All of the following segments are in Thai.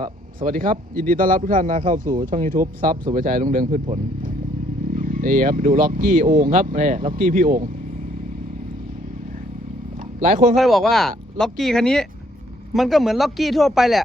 ครับสวัสดีครับ ยินดีต้อนรับทุกท่านนะเข้าสู่ช่อง YouTube ซับสุภชัยลุงเดืองพืชผล นี่ครับ ดูล็อกกี้โอ่งครับนี่ล็อกกี้พี่โอ่งหลายคนเคยบอกว่าล็อกกี้คันนี้ มันก็เหมือนล็อกกี้ทั่วไปแหละ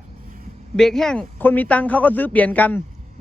เบรกแห้งคนมีตังค์เขาก็ซื้อเปลี่ยนกัน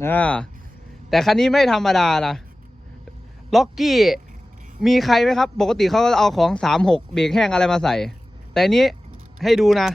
อ่าแต่คันนี้ไม่ธรรมดานะล็อกกี้มีใครไหมครับ ปกติเขาก็เอาของ36เบรกแห้งอะไรมาใส่ แต่นี้ให้ดูนะ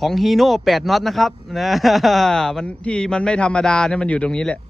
ของฮีโน่แปดน็อตนะครับนะมันที่มันไม่ธรรมดาเนี่ยมันอยู่ตรงนี้แหละ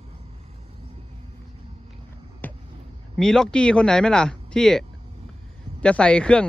มีล็อกกี้คนไหนไหมล่ะ ที่จะใส่เครื่อง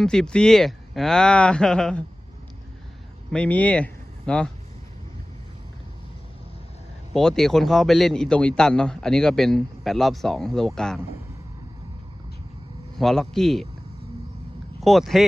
M10C อ่าไม่มี เนาะปกติคนเขาไปเล่นอีตรงอีตันเนาะอันนี้ก็เป็นแปดรอบสองโลกลาง หัวล็อกกี้ โคตรเท่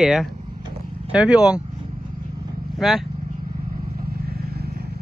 ใช่ไหมพี่องค์ ไหม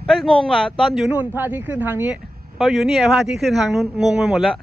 เอ้ยงงอะ ตอนอยู่นู่นพระอาที่ขึ้นทางนี้ พออยู่นี่ไอ้พระอาที่ขึ้นทางนู้นงงไปหมดแล้ว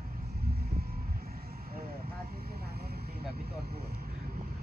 เออพาที่ขึ้นทางโน้นจริงๆแบบพี่ต้นพูด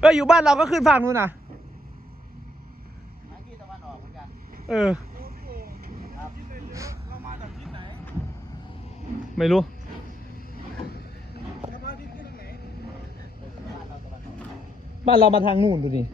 เอ้ยอยู่บ้านเราก็ขึ้นฝั่งนู้นน่ะไม้ที่ตะวันออกเหมือนกันเออครับเรามาจากที่ไหนไม่รู้เรามาที่ที่ไหนบ้านเราตะวันออกบ้านเรามาทางนู่นดูนี่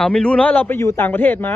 เอาไม่รู้เนาะเราไปอยู่ต่างประเทศมา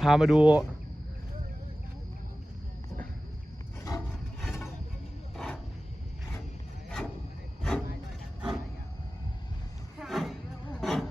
พามาดู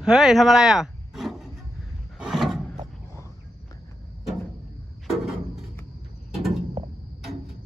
เฮ้ยทำอะไรอะ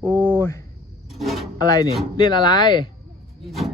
โอ้ย อะไรนี่ เล่นอะไร ยินไหน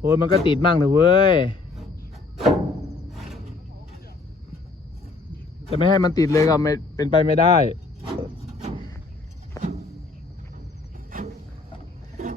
โอ้ยมันก็ติดมั่งเลยเว้ย จะไม่ให้มันติดเลยก็ไม่เป็นไปไม่ได้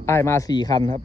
ไอ้มาสี่คันครับ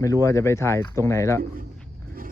ไม่รู้ว่าจะไปถ่ายตรงไหนและ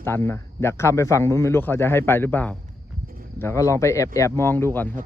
ตันนะอยากข้ามไปฝั่งนู้นไม่รู้เขาจะให้ไปหรือเปล่าเดี๋ยวก็ลองไปแอบแอบมองดูก่อนครับ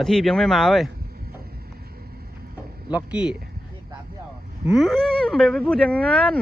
ประทีปยังไม่มาเว้ย ล็อกกี้ที่สามเที่ยวอืมไปไปพูดอย่างนั้น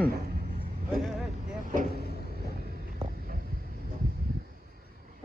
เฮ้ยเฮ้ยเฮ้ยเจมส์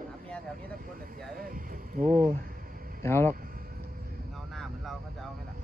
หาเมียแถวนี้ต้องคนเหลือเสียเอ้ยโอ้ยเอาหรอกเงาหน้าเหมือนเราเขาจะเอาไหมล่ะ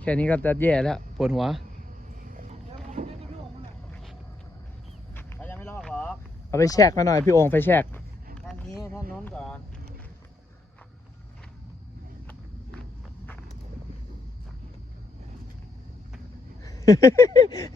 แค่นี้ก็จะแย่แล้วปวดหัว เขายังไม่ลอกหรอกเอาไปแชกมาหน่อยพี่โองไปแชกท่านนี้ท่านโน้นก่อน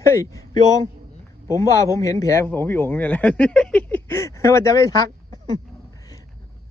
เฮ้ยพี่โองผมว่าผมเห็นแผลของพี่โองเนี่ยแหละมันจะไม่ทัก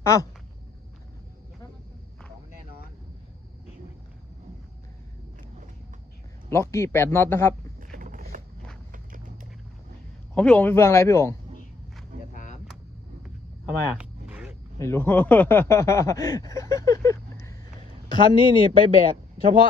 เอาของมันแน่นอนล็อกกี้แปดน็อตนะครับ ของพี่โองเป็นเฟืองอะไรพี่โองอย่าถามทำไมอะไม่รู้ไม่รู้ คันนี้นี่ไปแบก เฉพาะ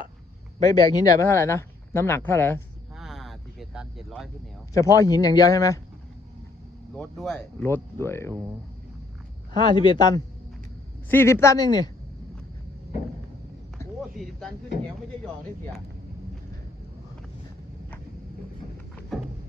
ไปแบกหินใหญ่มาเท่าไหร่นะ น้ำหนักเท่าไหร่ห้าสิบเอ็ดตันเจ็ดร้อยขึ้นเหนียวเฉพาะหินอย่างเดียวใช่ไหมรถด้วยรถด้วยโอ้ห้าสิบเอ็ดตันสี่สิบตันเองนี่โอ้สี่สิบตันขึ้นเหนียวไม่ใช่หยอกได้เสีย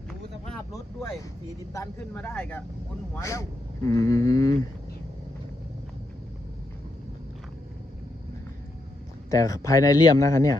ดูสภาพรถด้วยสี่สิบตันขึ้นมาได้กับคนหัวแล้วอืมแต่ภายในเลี่ยมนะครับเนี่ย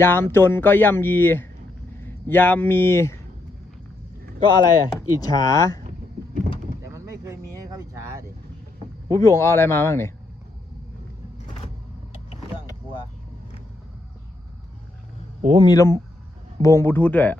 ยามจนก็ย่ำยี ยามมี ก็อะไรอะ อิจฉาแต่มันไม่เคยมีให้เขาอิจฉาดิผู้พี่หงเอาอะไรมาบ้างเนี่ยเรื่องกลัวโอ้มีลำโบงบลูทูธด้วยอะ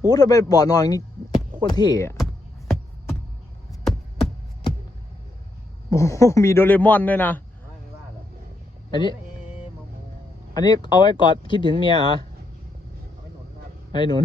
โอ้ถ้าไปเบาะนอนอย่างนี้โคตรเท่อะโอ้โหมีโดเรมอนด้วยนะ ไม่ไม่ว่าหรอกอันนี้เอโมโม อันนี้เอาไว้กอดคิดถึงเมียเหรอะเอาไว้หนุนครับให้หนุน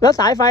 แล้วสายไฟ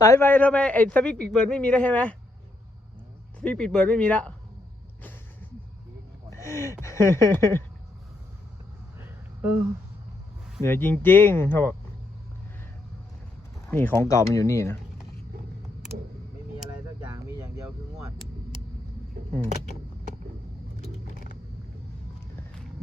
สายไฟทำไมไอ้สวิตช์ปิดเบิร์ดไม่มีแล้วใช่ไหมสวิตช์ปิดเบิร์ดไม่มีแล้ว ชีวิตนี้หมดแล้วเออเหนื่อยจริงๆเขาบอกนี่ของเก่ามันอยู่นี่นะไม่มีอะไรสักอย่างมีอย่างเดียวคืองวดอืม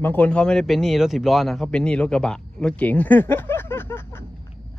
บางคนเขาไม่ได้เป็นหนี้รถสิบล้อนะเขาเป็นหนี้รถกระบะรถเก๋ง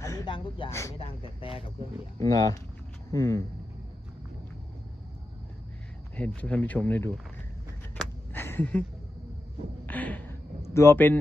อันนี้ดังทุกอย่างไม่ดังแต่แต่กับเครื่องเสียงนะอืม เห็นท่านผู้ชมได้ดู ตัวเป็น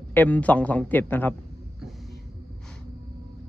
FM สองสองเจ็ดนะครับ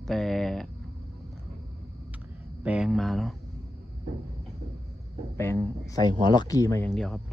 แต่แปลงมาเนาะแปลงใส่หัวล็อกกี้มาอย่างเดียวครับ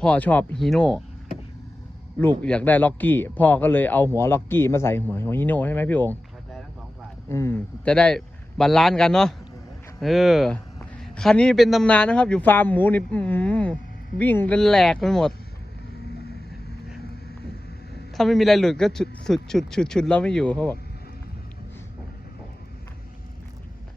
พ่อชอบฮีโน่ลูกอยากได้ล็อกกี้ พ่อก็เลยเอาหัวล็อกกี้มาใส่หัวหัวฮีโน่ใช่ไหมพี่องค์เข้าใจทั้งสองฝ่ายอืม จะได้บาลานซ์กันเนาะเออคันนี้เป็นตำนานนะครับ อยู่ฟาร์มหมูนี่อื้อหือวิ่งเป็นแหลกไปหมด ถ้าไม่มีอะไรหลุดก็ฉุดสุดฉุดฉุดฉุดเราไม่อยู่เขาบอก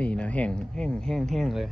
นี่นะแห้งแห้งแห้งแห้งเลย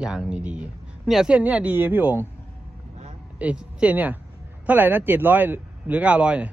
อย่างนี้ดี เนี่ยเส้นเนี่ยดีพี่องค์นะเอยเส้นเนี่ย เท่าไหร่นะเจ็ดร้อยหรือเก้าร้อยเนี่ย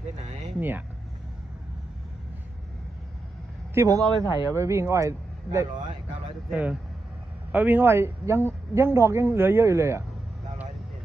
เส้นไหน เนี่ย ที่ผมเอาไปใส่เอาไปวิ่งอ้อยได้เก้าร้อยเก้าร้อยทุกเอเส้นอเอาไปวิ่งอ้อยยังยังดอกยังเหลือเยอะอยู่เลยอะเก้าร้อยทุกเส้น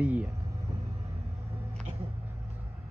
ดีอะ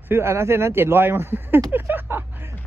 ซื้ออันนั้นเส้นนั้นเจ็ดร้อยมั้ง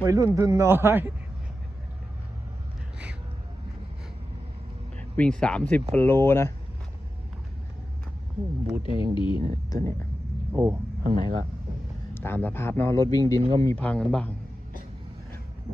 วัยรุ่นทุนน้อย วิ่งสามสิบกิโลนะบูทเนี่ยยังดีนะตัวเนี้ย โอ้ข้างในก็ ตามสภาพเนาะรถวิ่งดินก็มีพังกันบ้าง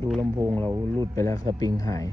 ดูลำโพงเราลุดไปแล้วสปริงหาย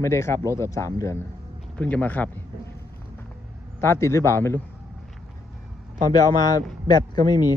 ไม่ได้ขับรถแบบสามเดือน เพิ่งจะมาขับ ตาติดหรือเปล่าไม่รู้ ตอนไปเอามาแบตก็ไม่มี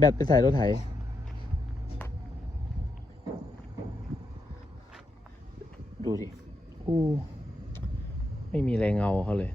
แบตไปใส่รถไถ ดูดิ อู้ ไม่มีอะไรเงาเขาเลย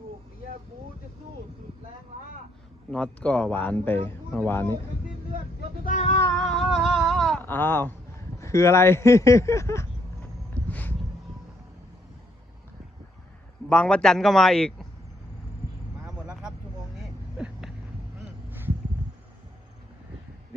ลูกเมียกูจะสู้สุดแรงละน็อตก็หวานไปเมื่อวานนี้สิ้นเลือดหยดตาอ้าว คืออะไร บางประจันก็มาอีก มาหมดแล้วครับชั่วโมงนี้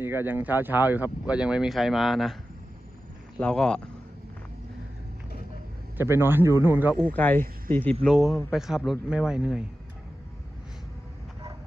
นี่ก็ยังเช้าเช้าๆอยู่ครับ ก็ยังไม่มีใครมานะ เราก็ จะไปนอนอยู่นู่นก็อู้ไกลสี่สิบโลไปขับรถไม่ไหวเหนื่อย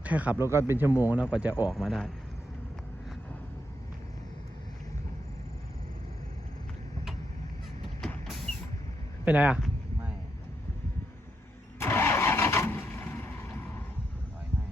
แค่ขับรถก็เป็นชั่วโมงแล้วกว่าจะออกมาได้ไปไหนอะ ไม่ปล่อยให้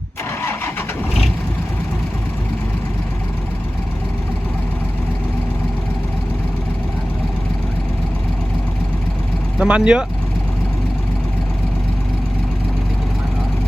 น้ำมันเยอะ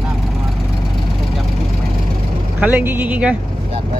ลาบนอนต้มยำกุ้งไหมคันเร่งกิ๊กกิ๊กไงจัดไป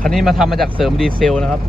คันนี้มาทำมาจากเสริมดีเซลนะครับ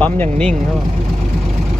ปั๊มอย่างนิ่งครับ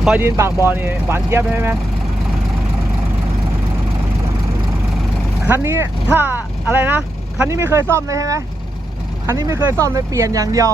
คอยดินปากบอนี่หวานเจี๊ยบใช่ไหม คันนี้ถ้าอะไรนะ คันนี้ไม่เคยซ่อมเลยใช่ไหมคันนี้ไม่เคยซ่อมเลยเปลี่ยนอย่างเดียว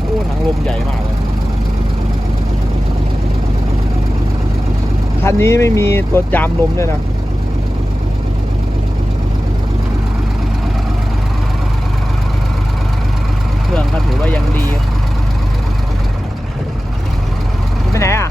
โอ้ถังลมใหญ่มากเลย คันนี้ไม่มีตัวจามลมด้วยนะเครื่องก็ถือว่ายังดีนี่ไปไหนอะ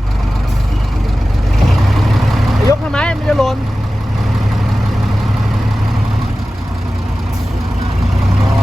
จะยกทำไม มันจะหล่นอ๋อ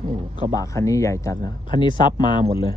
โอ้กระบะคั นนี้ใหญ่จัดนะคันนี้ซับมาหมดเลย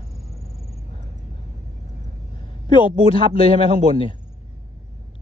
พี่โองปูทับเลยใช่ไหมข้างบนเนี่ย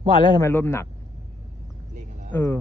ว่าแล้วทำไมรถมันหนักเล่งกันเอแล้วอ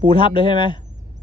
ปูทับเลยใช่ไหม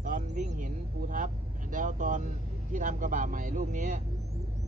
ตอนวิ่งเห็นภูทับ แล้วตอนที่ทำกระบะใหม่ลูกนี้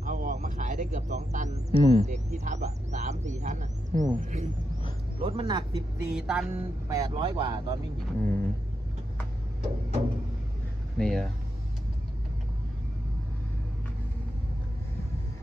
เอาออกมาขายได้เกือบสองตัน อืมเด็กที่ทับอะสามสี่ตันอะ อืมรถมันหนักสิบสี่ตันแปดร้อยกว่า ตอนวิ่งหญิงอืมนี่นะ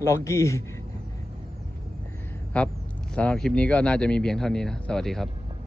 ล็อกกี้ ครับสำหรับคลิปนี้ก็น่าจะมีเพียงเท่านี้นะ สวัสดีครับ